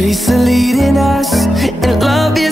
chase are leading us, and love is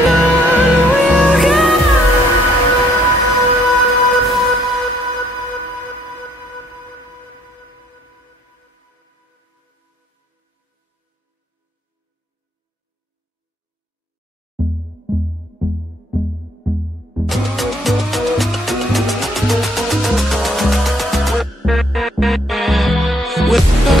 with